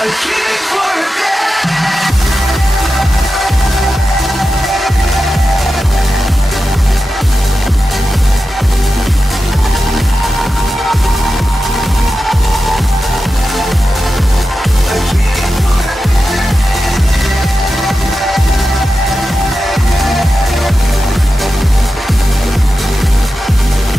A king for a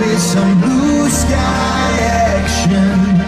me some blue sky action.